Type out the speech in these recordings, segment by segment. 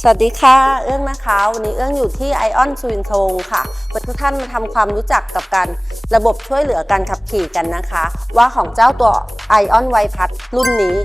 สวัสดีค่ะ เอื้องนะคะ วันนี้เอื้องอยู่ที่ไอออนสวินทงค่ะวันทุกท่านมาทำความรู้จักกับการระบบช่วยเหลือการขับขี่กันนะคะ ว่าของเจ้าตัวไอออนไวพัดรุ่นนี้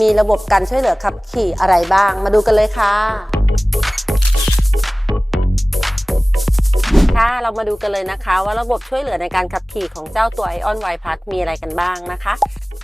มีระบบการช่วยเหลือขับขี่อะไรบ้าง มาดูกันเลยค่ะค่ะเรามาดูกันเลยนะคะ ว่าระบบช่วยเหลือในการขับขี่ของเจ้าตัว Ion y p a s มีอะไรกันบ้างนะคะ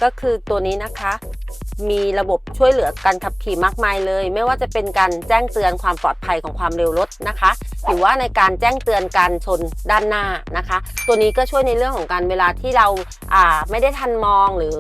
ก็คือตัวนี้นะคะ มีระบบช่วยเหลือการขับขี่มากมายเลย ไม่ว่าจะเป็นการแจ้งเตือนความปลอดภัยของความเร็วรถนะคะ หรือว่าในการแจ้งเตือนการชนด้านหน้านะคะ ตัวนี้ก็ช่วยในเรื่องของการเวลาที่เราอ่าไม่ได้ทันมองหรือ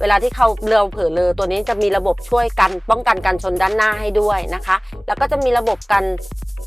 เวลาที่เขาเร็วเผลอเลอตัวนี้จะมีระบบช่วยกันป้องกันการชนด้านหน้าให้ด้วยนะคะ แล้วก็จะมีระบบการ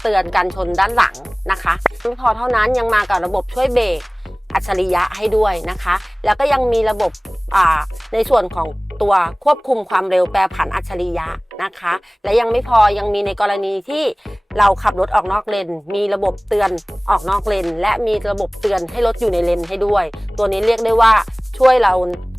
เตือนการชนด้านหลังนะคะไม่พอเท่านั้นยังมากับระบบช่วยเบรกอัจฉริยะให้ด้วยนะคะ แล้วก็ยังมีระบบ ในส่วนของตัวควบคุมความเร็วแปรผันอัจฉริยะนะคะ และยังไม่พอยังมีในกรณีที่เราขับรถออกนอกเลน มีระบบเตือนออกนอกเลน และมีระบบเตือนให้รถอยู่ในเลนให้ด้วย ตัวนี้เรียกได้ว่าช่วยเรา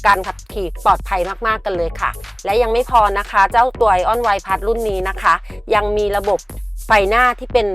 การขับขี่ปลอดภัยมากๆกันเลยค่ะ และยังไม่พอนะคะ เจ้าตัวไอออนไวพัดรุ่นนี้นะคะ ยังมีระบบไฟหน้าที่เป็น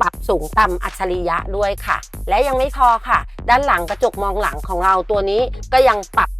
ปรับสูงต่ำอัจฉริยะด้วยค่ะ และยังไม่พอค่ะ ด้านหลังกระจกมองหลังของเราตัวนี้ก็ยังปรับ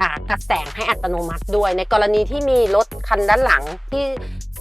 ต่ากระแสงให้อัตโนมัติด้วย ในกรณีที่มีรถคันด้านหลังที่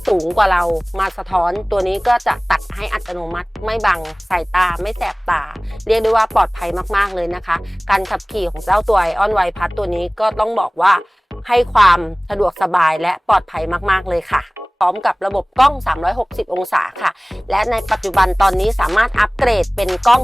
สูงกว่าเรามาสะท้อนตัวนี้ก็จะตัดให้อัตโนมัติ ไม่บังสายตาไม่แสบตา เรียกได้ว่าปลอดภัยมากๆเลยนะคะ การขับขี่ของเจ้าตัวไอออนไวพัทตัวนี้ก็ต้องบอกว่าให้ความสะดวกสบายและปลอดภัยมากๆเลยค่ะ ร้อมกับระบบกล้อง 360 องศาค่ะ และในปัจจุบันตอนนี้สามารถอัปเกรดเป็นกล้อง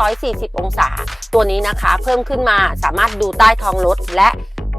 540 องศา ตัวนี้นะคะ เพิ่มขึ้นมาสามารถดูใต้ท้องรถและ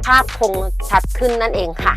ภาพคงชัดขึ้นนั่นเองค่ะ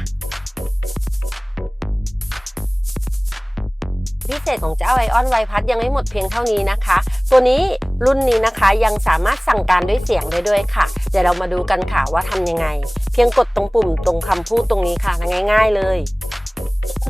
พิเศษของเจ้าไอออนไวพัดยังไม่หมดเพียงเท่านี้นะคะ ตัวนี้รุ่นนี้นะคะยังสามารถสั่งการด้วยเสียงได้ด้วยค่ะ เดี๋ยวเรามาดูกันค่ะว่าทำยังไง เพียงกดตรงปุ่มตรงคำพูดตรงนี้ค่ะง่าย ๆ เลย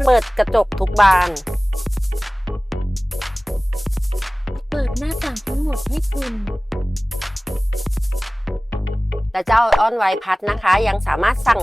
เปิดกระจกทุกบาน เปิดหน้าต่างทั้งหมดให้คุณ และเจ้าออนไวพัดนะคะ ยังสามารถสั่ง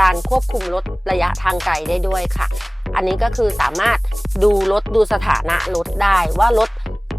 การควบคุมรถระยะทางไกลได้ด้วยค่ะ อันนี้ก็คือสามารถดูรถดูสถานะรถได้ว่ารถ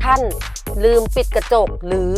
ท่านลืมปิดกระจกหรือ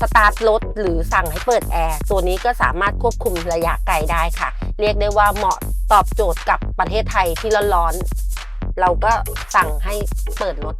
สตาร์ทรถหรือสั่งให้เปิดแอร์ตัวนี้ก็สามารถควบคุมระยะไกลได้ค่ะ เรียกได้ว่าเหมาะ ตอบโจทย์กับประเทศไทยที่ร้อนๆเราก็สั่งให้เปิดรถ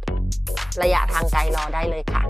ระยะทางไกลรอได้เลยค่ะ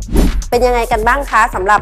เป็นยังไงกันบ้างคะสำหรับ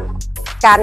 การ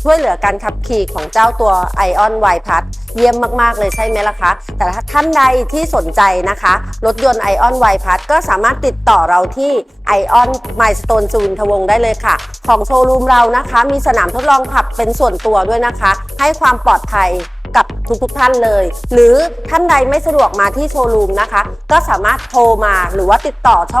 ช่วยเหลือการขับขี่ของเจ้าตัว Ion y p a s เยี่ยมมาก ๆ เลยใช่ไหมล่ะคะ แต่ถ้าท่านใดที่สนใจนะคะ รถยนต์ Ion y p a s ก็สามารถติดต่อเราที่ Ion Milestone สุวินทวงได้เลยค่ะ ของโชว์รูมเรานะคะ มีสนามทดลองขับเป็นส่วนตัวด้วยนะคะ ให้ความปลอดภัย กับทุกทุกท่านเลย หรือท่านใดไม่สะดวกมาที่โชว์รูมนะคะ ก็สามารถโทรมาหรือว่าติดต่อช่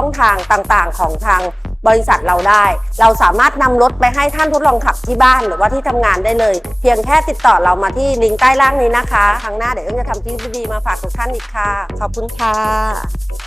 องทางต่างๆ ของทางบริษัทเราได้ เราสามารถนำรถไปให้ท่านทดลองขับที่บ้านหรือว่าที่ทำงานได้เลย เพียงแค่ติดต่อเรามาที่ลิงก์ใต้ล่างนี้นะคะ ครั้งหน้าเดี๋ยวเอิ้งจะทำคลิปดีๆมาฝากทุกท่านอีกค่ะ ขอบคุณค่ะ